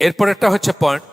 এরপর একটা হচ্ছে পয়েন্ট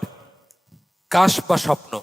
কাশ বা স্বপ্ন,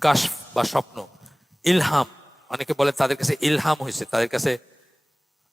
কাশ বা স্বপ্ন, ইলহাম। অনেকে বলে তাদের কাছে ইলহাম হয়েছে, তাদের কাছে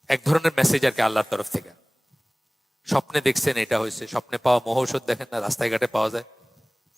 এক ধরনের মেসেজ আর কি আল্লাহর তরফ থেকে। স্বপ্নে দেখছেন এটা হয়েছে, স্বপ্নে পাওয়া মহৌষধ দেখেন না রাস্তায় ঘাটে পাওয়া যায়।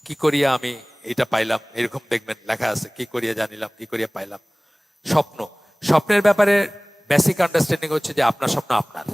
কি করিয়া আমি এটা পাইলাম? এরকম দেখবেন, লেখা আছে, কি করিয়া জানিলাম, কি করিয়া পাইলাম। স্বপ্ন, স্বপ্নের ব্যাপারে বেসিক আন্ডারস্ট্যান্ডিং হচ্ছে যে আপনার স্বপ্ন আপনার।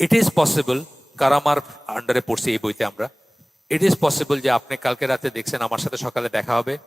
ইট ইজ পসিবল কারামার আন্ডারে পড়ছি এই বইতে আমরা। ইট ইজ পসিবল যে আপনি কালকে রাতে দেখছেন, আমার সাথে সকালে দেখা হবে।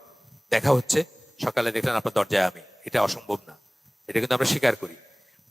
দেখা হচ্ছে, সকালে দেখলেন আপনার দরজায় আমি। এটা অসম্ভব না। এটা কিন্তু আমরা স্বীকার করি।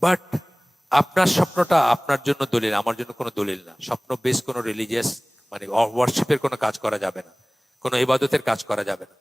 বাট আপনার স্বপ্নটা আপনার জন্য দলিল, আমার জন্য কোনো দলিল না। স্বপ্ন বেশ কোনো রিলিজিয়াস মানে ওয়ার্শিপের কোনো কাজ করা যাবে না। কোনো ইবাদতের কাজ করা যাবে না।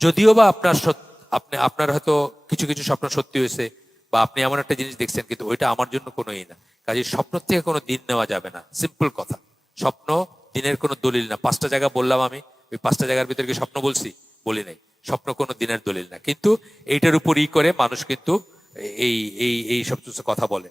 যদিও বা আপনার আপনি আপনার হয়তো কিছু কিছু স্বপ্ন সত্যি হয়েছে বা আপনি এমন একটা জিনিস দেখছেন, কিন্তু ওইটা আমার জন্য কোনো ই না। কাজে স্বপ্ন থেকে কোনো দিন নেওয়া যাবে না। সিম্পল কথা। স্বপ্ন দিনের কোনো দলিল না। পাঁচটা জায়গা বললাম আমি। ওই পাঁচটা জায়গার ভিতরে কি স্বপ্ন বলছি? বলি নাই। স্বপ্ন কোনো দিনের দলিল না। কিন্তু এইটার উপর ই করে মানুষ কিন্তু এই এই এই সব কথা বলে।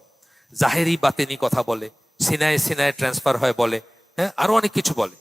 জাহেরি বাতেনি কথা বলে। সিনায় সিনায় ট্রান্সফার হয় বলে। হ্যাঁ আরও অনেক কিছু বলে।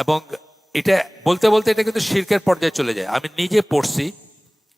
এবং এটা বলতে বলতে এটা কিন্তু শির্কের পর্যায়ে চলে যায়। আমি নিজে পড়ছি।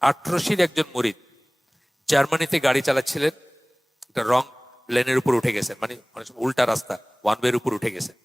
আট্রসির একজন মুরিদ। জার্মানিতে গাড়ি চালাচ্ছিলেন, একটা রং লেনের উপর উঠে গেছেন মানে অনেক সময় উল্টা রাস্তা ওয়ান ওয়ের উপর উঠে গেছেন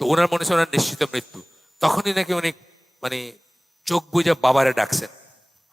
তো ওনার মনে হচ্ছে ওনার নিশ্চিত মৃত্যু। তখনই নাকি উনি মানে চোখ বুঝে বাবারে ডাকছেন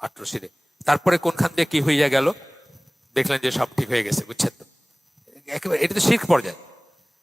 আট্রসিরে তারপরে কোনখান দিয়ে কি হইয়া গেল, দেখলেন যে সব ঠিক হয়ে গেছে, বুঝছেন তো? একেবারে, এটা তো শির্ক পর্যায়ে।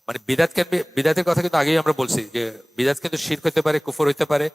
মানে বিদাত কেন, বিদাতের কথা কিন্তু আগেই আমরা বলছি, যে বিদাত কিন্তু শির্ক হতে পারে, কুফর হতে পারে,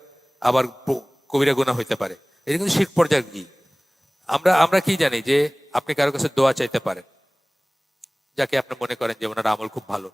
আবার কবিরা গুণা হইতে পারে। এটা কিন্তু শির্ক পর্যায়ে কি? আমরা আমরা কি জানি যে আপনি কারও কাছে দোয়া চাইতে পারেন, যাকে আপনি মনে করেন যে ওনার আমল খুব ভালো।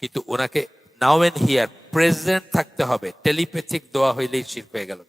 কিন্তু ওনাকে নাও এন্ড হিয়ার প্রেজেন্ট থাকতে হবে। টেলিপ্যাথিক দোয়া হইলেই শির্ক হয়ে গেল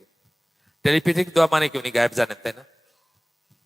টেলিপ্যাথিক দোয়া মানে কি? উনি গায়েব জানেন, তাই না?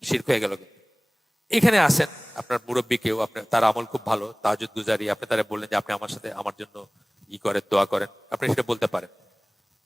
শির্ক হয়ে গেল এখানে আসেন, আপনার মুরব্বী কেউ আপনার তার আমল খুব ভালো তাজুদ গুজারি আপনি তারা বললেন যে আপনি আমার সাথে আমার জন্য ই করেন, দোয়া করেন। আপনি সেটা বলতে পারেন।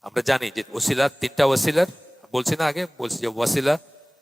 আমরা জানি যে ওসিলা তিনটা ওসিলার, বলছি না আগে, বলছি যে ওয়াসিলা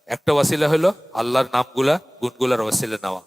একটা ওয়াসিলা হলো আল্লাহর নামগুলা গুনগুলার ওয়াসিলা নেওয়া।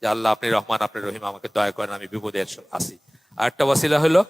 যে আল্লাহ আপনি রহমান, আপনি রহিম, আমাকে দয়া করেন, আমি বিপদে আস- আর একটা ওয়াসিলা হলো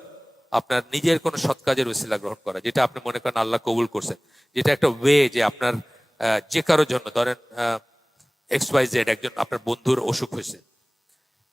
আপনার নিজের কোনো সৎ কাজের ওসিলা গ্রহণ করা, যেটা আপনি মনে করেন আল্লাহ কবুল করছেন যেটা একটা ওয়ে যে আপনার যে কারোর জন্য, ধরেন এক্স ওয়াই জেড একজন আপনার বন্ধুর অসুখ হয়েছে।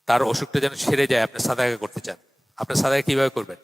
তার অসুখটা যেন সেরে যায়, আপনি সাদাকা করতে চান। আপনি সাদাকা কীভাবে করবেন?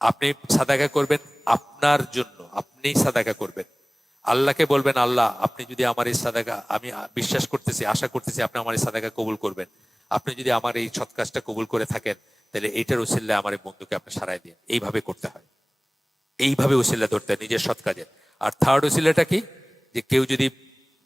আপনি সাদাকা করবেন আপনার জন্য, আপনি সাদাকা করবেন। আল্লাহকে বলবেন আল্লাহ আপনি যদি আমার এই সাদাকা আমি বিশ্বাস করতেছি আশা করতেছি আপনি আমার এই সাদাকা কবুল করবেন। আপনি যদি আমার এই সৎ কাজটা কবুল করে থাকেন তাহলে এইটার উচিল্লে আমার এই বন্ধুকে আপনি সারাই দিন। এইভাবে করতে হয়। এইভাবে উসিল্লা ধরতে হয় নিজের সৎ কাজে। আর থার্ড উসিলাটা কি? যে কেউ যদি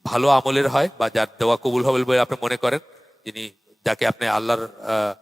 ভালো আমলের হয় বা যার দেওয়া কবুল হবে বলে আপনি মনে করেন যিনি যাকে আপনি আল্লাহর আহ,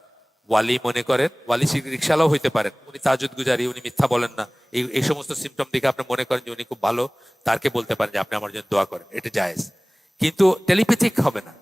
ওয়ালি মনে করেন, ওয়ালি রিক্সালাও হইতে পারেন। উনি তাজুদ গুজারি, উনি মিথ্যা বলেন না। এই এই সমস্ত সিমটম দেখে আপনি মনে করেন যে উনি খুব ভালো, তারকে বলতে পারেন যে আপনি আমার জন্য দোয়া করেন, এটা জায়েজ। কিন্তু টেলিপ্যাথিক হবে না।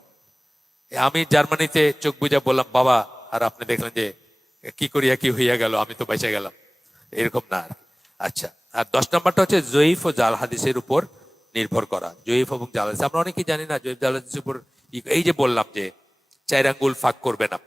আমি জার্মানিতে চোখ বুঝা বললাম, বাবা, আর আপনি দেখলেন যে কি করিয়া কি হইয়া গেল, আমি তো বেঁচে গেলাম। এরকম না আচ্ছা আর দশ নম্বরটা হচ্ছে জয়ীফ ও জাল হাদিসের উপর নির্ভর করা। জয়ীফ এবং জাল হাদিস, আমরা অনেকেই জানি না, জয়ীফ জাল হাদিসের উপর এই যে বললাম যে চাইরাঙ্গুল ফাঁক করবে না।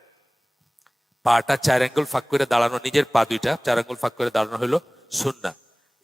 পাটা চার আঙ্গুল ফাঁক করে দাঁড়ানো, নিজের পা দুইটা চার আঙ্গুল ফাঁক করে দাঁড়ানো হলো সুন্না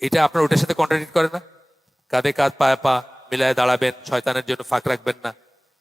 এটা আপনার ওটার সাথে কন্ট্রাডিক্ট করে না? কাঁধে কাঁধ, পায়ে পা মিলায় দাঁড়াবেন, শয়তানের জন্য ফাঁক রাখবেন না।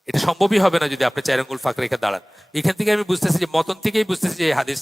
এটা সম্ভবই হবে না যদি আপনি চার আঙ্গুল ফাঁক রেখে দাঁড়ান। এখান থেকে আমি বুঝতেছি যে, মতন থেকেই বুঝতেছি যে হাদিস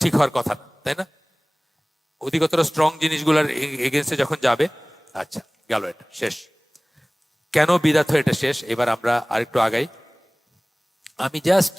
ঠিক হওয়ার কথা না তাই না? অধিকতর স্ট্রং জিনিসগুলোর এগেনস্টে যখন যাবে আচ্ছা গেল এটা, শেষ। কেন বিদাত এটা শেষ? এবার আমরা আরেকটু আগাই। আমি জাস্ট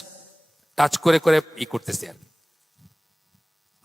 টাচ করে করে ই করতেছি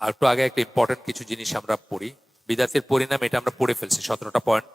আর একটু আগে একটা ইম্পর্টেন্ট কিছু জিনিস আমরা পড়ি। বিদাতের পরিণাম এটা আমরা পড়ে ফেলছি, সতেরোটা পয়েন্ট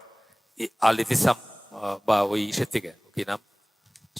আল ইতিসাম বা ওই ইসের থেকে, কি নাম?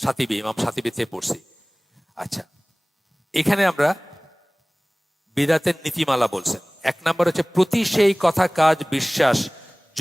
সাতিবি ইমাম সাতিবি থেকে পড়ছি। আচ্ছা এখানে আমরা বিদাতের নীতিমালা বলছেন। এক নম্বর হচ্ছে, প্রতি সেই কথা কাজ বিশ্বাস,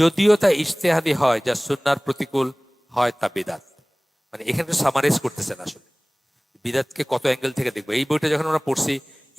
যদিও তা ইজতেহাদি হয়, যা সুন্নার প্রতিকূল হয় তা বিদাত। মানে এখানে সামারাইজ করতেছেন আসলে। বিদাতকে কত অ্যাঙ্গেল থেকে দেখব? এই বইটা যখন আমরা পড়ছি,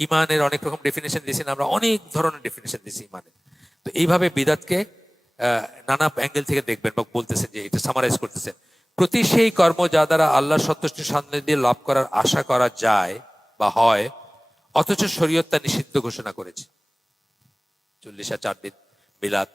ইমানের অনেক রকম ডেফিনেশন দিয়েছি আমরা অনেক ধরনের ডেফিনেশন দিয়েছি ইমানের। তো এইভাবে বিদাতকে নানা অ্যাঙ্গেল থেকে দেখবেন বা বলতেছেন যে এটা সামারাইজ করতেছেন। প্রতি সেই কর্ম যা দ্বারা আল্লাহর সন্তুষ্টি সান্নিধ্য লাভ করার আশা করা যায় বা হয়, অথচ শরীয়ত তা নিষিদ্ধ ঘোষণা করেছে। চল্লিশ আর চার দিন মিলাদ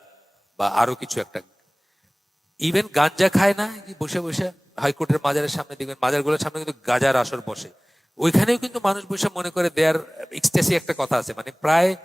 বা আরও কিছু একটা। ইভেন গাঞ্জা খায় না বসে বসে? হাইকোর্টের মাজারের সামনে দেখবেন, মাজারগুলোর সামনে কিন্তু গাজার আসর বসে। ওইখানেও কিন্তু মানুষ বসে মনে করে দেয়ার এক্সটেসি একটা কথা আছে মানে প্রায়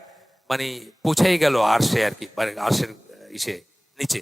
মানে পৌঁছাই গেল আরশে আর কি মানে আরশের ইসে, নিচে।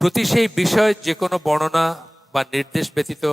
প্রতি সেই বিষয় যে কোনো বর্ণনা বা নির্দেশ ব্যতীত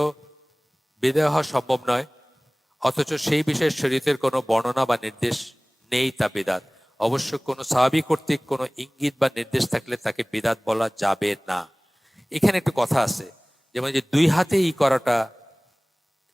বিদায় হওয়া সম্ভব নয়, অথচ সেই বিষয়ে শরীয়তের কোনো বর্ণনা বা নির্দেশ নেই তা বেদাত। অবশ্য কোনো সাহাবি কর্তৃক কোনো ইঙ্গিত বা নির্দেশ থাকলে তাকে বেদাত বলা যাবে না। এখানে একটু কথা আছে যেমন যে দুই হাতে ই করাটা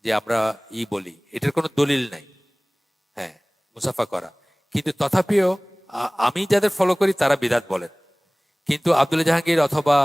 যে আমরা ই বলি এটার কোনো দলিল নাই। হ্যাঁ মুসাফা করা। কিন্তু তথাপিও আমি যাদের ফলো করি তারা বিদাত বলেন। কিন্তু আব্দুল জাহাঙ্গীর অথবা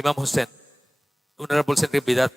ইমাম হোসেন ওনারা বলছেন বিদাত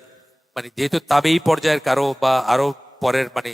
মানে যেহেতু তাবেই পর্যায়ের কারও বা আরও পরের মানে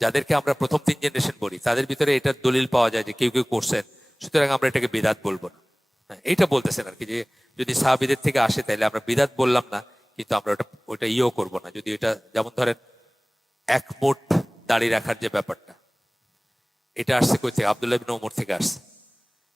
যাদেরকে আমরা প্রথম তিন জেনারেশন বলি তাদের ভিতরে এটার দলিল পাওয়া যায় যে কেউ কেউ করছেন সুতরাং আমরা এটাকে বিদাত বলব না। হ্যাঁ, এইটা বলতেছেন আর কি যে যদি সাহাবিদের থেকে আসে তাহলে আমরা বিদাত বললাম না, কিন্তু আমরা ওটা ওটা ইয়েও করব না। যদি এটা, যেমন ধরেন, এক মুঠ দাড়ি রাখার যে ব্যাপারটা, এটা আসছে কই থেকে? আবদুল্লাহ বিন ওমর থেকে আসছে।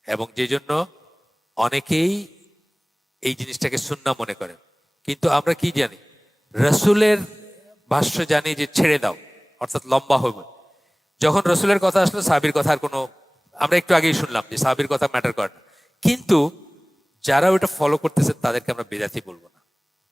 এবং যে জন্য অনেকেই এই জিনিসটাকে সুন্না মনে করেন। কিন্তু আমরা কি জানি? রসুলের ভাষ্য জানি যে ছেড়ে দাও, অর্থাৎ লম্বা হবে। যখন রসুলের কথা আসলো সাবির কথা আর কোনো, আমরা একটু আগেই শুনলাম যে সাবির কথা ম্যাটার করে না। কিন্তু যারা ওটা ফলো করতেছে, তাদেরকে আমরা বেদাতি বলব না।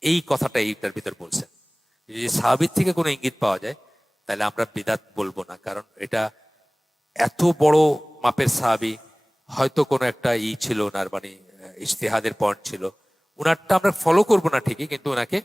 এই কথাটা এইটার ভিতর বলছেন। যদি সাহাবির থেকে কোনো ইঙ্গিত পাওয়া যায়, তাহলে আমরা বিদাত বলব না, কারণ এটা এত বড় মাপের সাহাবি, হয়তো কোনো একটা ই ছিল ওনার মানে ইশতেহাদের পয়েন্ট ছিল। ওনারটা আমরা ফলো করব না ঠিকই, কিন্তু ওনাকে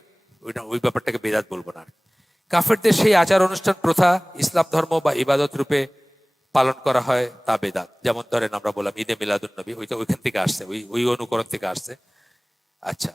ওইটা, ওই ব্যাপারটাকে বেদাত বলব না। কাফেরদের সেই আচার অনুষ্ঠান প্রথা, ইসলাম ধর্ম বা ইবাদত রূপে পালন করা হয় তা বেদাত। যেমন ধরেন আমরা বললাম ঈদে মিলাদুন নবী, ওইটা ওইখান থেকে আসছে, ওই ওই অনুকরণ থেকে আসছে। আচ্ছা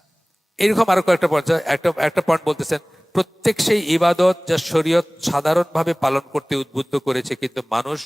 এরকম আরও কয়েকটা পয়েন্ট একটা একটা পয়েন্ট বলতেছেন, প্রত্যেক সেই ইবাদত যা শরীয়ত সাধারণভাবে পালন করতে উদ্বুদ্ধ করেছে, কিন্তু মানুষ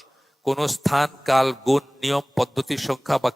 কোন স্থান, কাল, গুণ, নিয়ম, পদ্ধতির সংখ্যা বা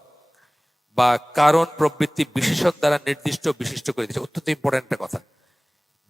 বা কারণ, প্রবৃত্তি, বিশেষণ দ্বারা নির্দিষ্ট, বিশিষ্ট করে দিয়েছে। অত্যন্ত ইম্পর্টেন্ট একটা কথা।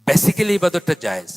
বেসিক্যালি ইবাদতটা জায়েজ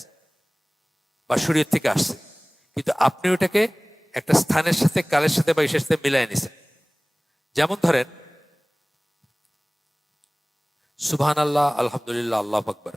বা শরীয়ত থেকে আসছে। কিন্তু আপনি ওটাকে একটা স্থানের সাথে, কালের সাথে বা ইসের সাথে মিলাই নিছেন যেমন ধরেন সুবহান আল্লাহ আলহামদুলিল্লাহ, আল্লাহ আকবর।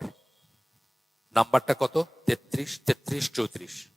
নাম্বারটা কত? তেত্রিশ তেত্রিশ, চৌত্রিশ।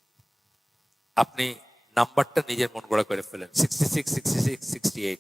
আপনি নাম্বারটা নিজের মন গড়া করে ফেলেন। Sixty six sixty six sixty eight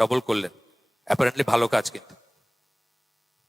double করলেন। অ্যাপারেন্টলি ভালো কাজ কিন্তু।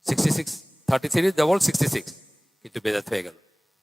Sixty six thirty three double sixty six কিন্তু বেদাত হয়ে গেল।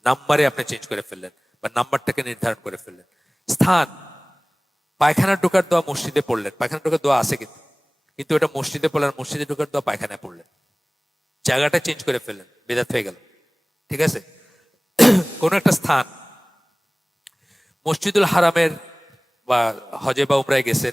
নাম্বারে আপনি চেঞ্জ করে ফেললেন বা নাম্বারটাকে নির্ধারণ করে ফেললেন। স্থান। পায়খানা ঢোকার দোয়া মসজিদে পড়লেন। পায়খানা ঢোকার দোয়া আছে কিন্তু। কিন্তু এটা মসজিদে পড়লেন, মসজিদে ঢোকার দোয়া পায়খানায় পড়লেন। জায়গাটা চেঞ্জ করে ফেললেন, বেদাত হয়ে গেল। ঠিক আছে? কোন একটা স্থান, মসজিদুল হারামের বা হজে বা উমরায় গেছেন,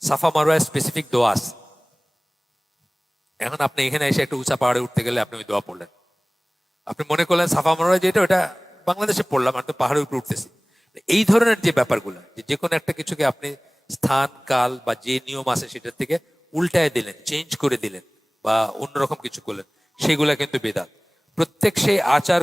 সাফা মারোয়া স্পেসিফিক দোয়া আছে। এখন আপনি এখানে এসে একটু উঁচা পাহাড়ে উঠতে গেলে আপনি ওই দোয়া পড়লেন। আপনি মনে করলেন সাফা মারোয়া যেটা, ওটা বাংলাদেশে পড়লাম, আমি তো পাহাড়ের উপরে উঠতেছি। এই ধরনের যে ব্যাপারগুলো, যে কোনো একটা কিছুকে আপনি স্থান, কাল বা যে নিয়ম আছে সেটার থেকে উল্টায় দিলেন চেঞ্জ করে দিলেন বা অন্যরকম কিছু করলেন, সেগুলা কিন্তু বেদাত। প্রত্যেক সেই আচার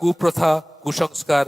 কুপ্রথা, কুসংস্কার,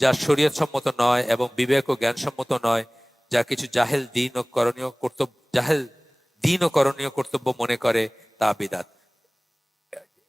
যা শরীয়ত সম্মত নয় এবং বিবেক ও জ্ঞান সম্মত নয়, যা কিছু জাহেল দিন ও করণীয় কর্তব্য, জাহেল দিন ও করণীয় কর্তব্য মনে করে, তা বেদাত।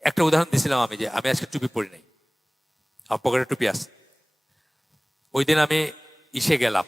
একটা উদাহরণ দিছিলাম আমি যে, আমি আজকে টুপি পরি নাই। আমার পকেটে টুপি আছে। ওই দিন আমি ইসে গেলাম,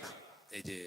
এই যে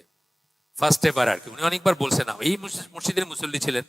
ফার্স্ট এবার আর কি। উনি অনেকবার বলছেন এই মসজিদের মুসল্লি ছিলেন।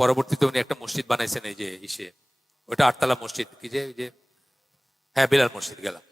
পরবর্তীতে উনি একটা মসজিদ বানাইছেন, এই যে ইসে। ওটা আটতলা মসজিদ, কি যে, ওই যে হ্যাঁ বিলাল মসজিদ গেলাম।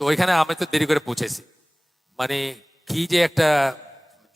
তো ওইখানে আমি তো দেরি করে পৌঁছেছি। মানে কি যে একটা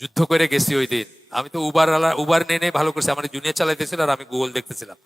যুদ্ধ করে গেছি ওই দিন। আমি তো উবার আলা উবার নিয়ে নিয়ে ভালো করছি, আমার জুনিয়র চালাইতেছিল আর আমি গুগল দেখতেছিলাম।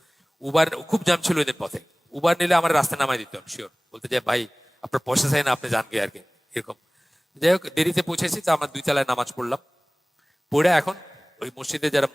উবার খুব জাম ছিল ওই দিন পথে। উবার নিলে আমার রাস্তা নামাই দিতাম শিওর বলতে যে, ভাই, আপনার পয়সা চাই না, আপনি জান গে আর কি। এরকম। যাই হোক দেরিতে পৌঁছেছি, তো আমরা দুই তলায় নামাজ পড়লাম। পড়ে এখন ওই মসজিদে যারা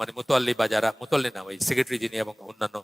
মানে মোতোয়াল্লি বা যারা মোতোয়াল্লি না, ওই সেক্রেটারি যিনি এবং অন্যান্য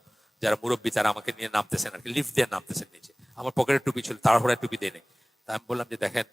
যারা মুরব্বী, তারা আমাকে নিয়ে নামতেছেন আর কি লিফট দিয়ে নামতেছেন নিচে। আমার পকেটে টুপি ছিল তাড়াহুড়ায় টুপি দিয়ে নেই। তা আমি বললাম যে, দেখেন,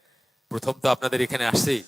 প্রথম তো আপনাদের এখানে আসছেই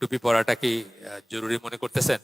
টুপি পরাটা কি জরুরি মনে করতেছেন?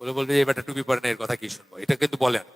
বলে বলবে যে এবারটা টুপি পরেন এর কথা কি শুনব? এটা কিন্তু বলেন।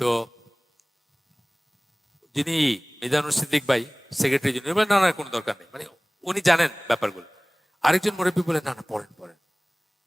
তো যিনি মিজানুর সিদ্দিক ভাই সেক্রেটারি যিনি বললেন, না না কোনো দরকার নেই। মানে উনি জানেন ব্যাপারগুলো। আরেকজন মুরব্বী বলে না না পড়েন পড়েন।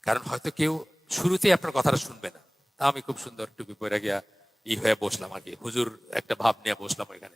কারণ হয়তো কেউ শুরুতেই আপনার কথাটা শুনবে না। তা আমি খুব সুন্দর টুপি পরে গিয়া ই হয়ে বসলাম আর কি। হুজুর একটা ভাব নিয়ে বসলাম ওইখানে।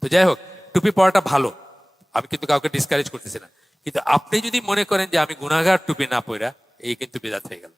তো যাই হোক টুপি পরাটা ভালো। আমি কিন্তু কাউকে ডিসকারেজ করতেছি না। কিন্তু আপনি যদি মনে করেন যে আমি গুণাগার টুপি না পরা এই কিন্তু বেদাত হয়ে গেল।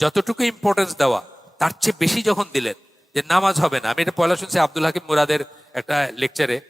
যতটুকু ইম্পর্টেন্স দেওয়া তার চেয়ে বেশি যখন দিলেন যে নামাজ হবে না। আমি এটা পয়লা শুনছি আব্দুল হাকিম মুরাদের একটা লেকচারে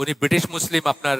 উনি ব্রিটিশ মুসলিম, আপনার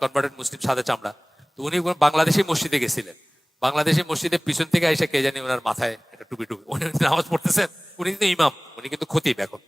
কনভার্টেড মুসলিম সাদা চামড়া। তো উনি বাংলাদেশি মসজিদে গেছিলেন। বাংলাদেশি মসজিদে পিছন থেকে এসে কে জানি ওনার মাথায় একটা টুপি টুপি উনি নামাজ পড়তেছেন। উনি কিন্তু ইমাম, উনি কিন্তু খতিব এখন।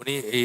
উনি এই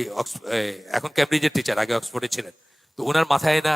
এখন ক্যামব্রিজের টিচার আগে অক্সফোর্ডে ছিলেন। তো ওনার মাথায় না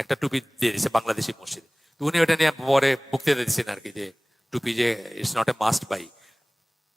একটা টুপি দিয়ে দিছে বাংলাদেশি মসজিদে। তো উনি ওটা নিয়ে পরে বক্তৃতা দিচ্ছেন আর কি যে টুপি যে it's not a must buy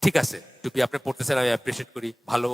ঠিক আছে, টুপি আপনি পড়তেছেন, আমি অ্যাপ্রিসিয়েট করি, ভালো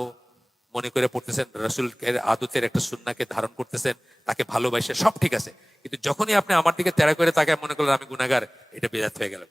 মনে করে পড়তেছেন রসুল আদতের একটা সুন্নাকে ধারণ করতেছেন, তাকে ভালোবাসে, সব ঠিক আছে। কিন্তু যখনই আপনি আমার দিকে তেরা করে তাকে মনে করলেন আমি গুণাগার এটা বেদাত হয়ে গেল।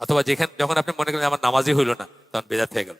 অথবা যেখানে যখন আপনি মনে করেন আমার নামাজই হইল না, তখন বেদাত হয়ে গেল।